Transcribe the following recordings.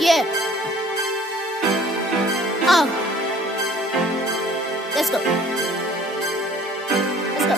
Yeah. Uh. Let's go. Let's go.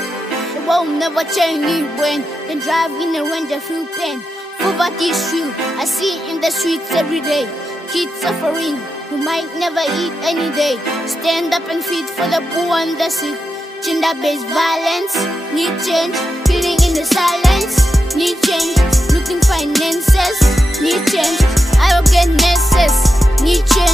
The world never change when they drive in the range of feel pain. Poverty is true. I see in the streets every day. Kids suffering who might never eat any day. Stand up and feed for the poor and the sick. Gender-based violence need change. Feeling in the silence need change.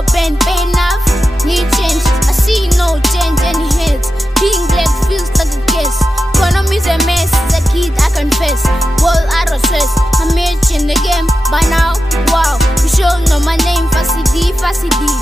Job ain't pay enough need change. I see no change any heads. Being black feels like a case. Economy's a mess. As a kid, I confess. World out of stress. I'm in the game by now. Wow, you sure know my name. Facity, facity.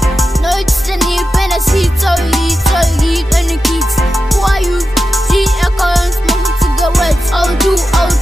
No, it's the new pen. I see all elite, all elite, and the kids. Who are you? G accounts, smoking cigarettes. I'll do, I'll do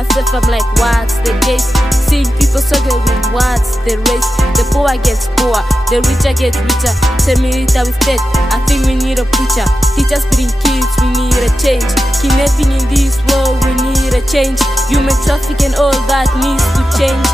myself. I'm like, what's the case? Seeing people struggle with what's the race? The poor gets poorer, the richer get richer. Tell me later with debt. I think we need a preacher. Teachers beating kids, we need a change. Kidnapping in this world, we need a change. Human trafficking, all that needs to change.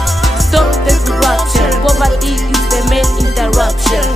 Stop the corruption. Poverty is the main interruption.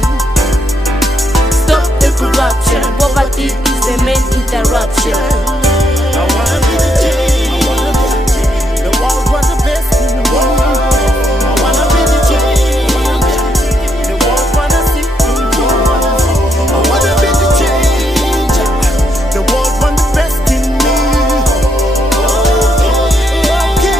Stop the corruption. Poverty is the main interruption.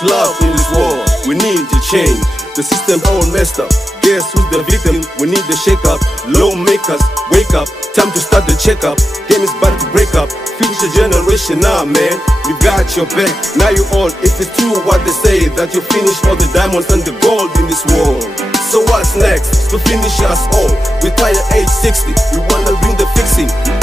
Is it love in this world? We need to change. The system all messed up. Guess who's the victim? We need the shake up. Lawmakers, wake up. Time to start the checkup. Game is about to break up. Future generation now, man. We got your back. Now you all, if it's true what they say, that you finish all the diamonds and the gold in this world. So what's next? To finish us all. Retire age 60. We wanna bring the fixing. We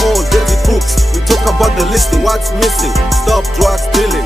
all dirty books. We talk about the listing. What's missing? Stop drugs dealing,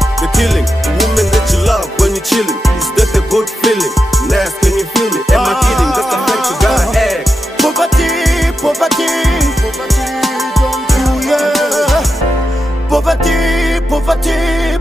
Poverty, poverty,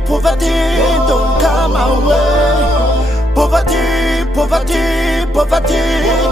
poverty, don't come our way. Poverty, poverty, poverty,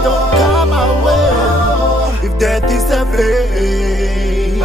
don't come our way. If death is a fate,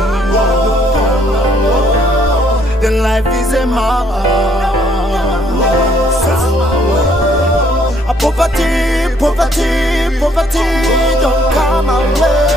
then life is a mark. Poverty, poverty, poverty, don't come our way.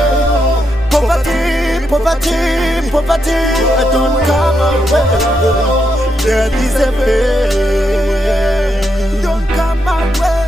Poverty, poverty, poverty, don't come our way. A pain. Don't come our way.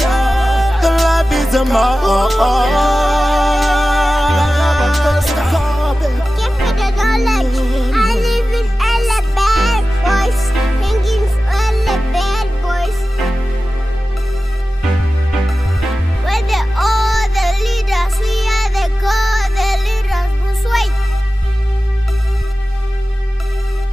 The life is a mark.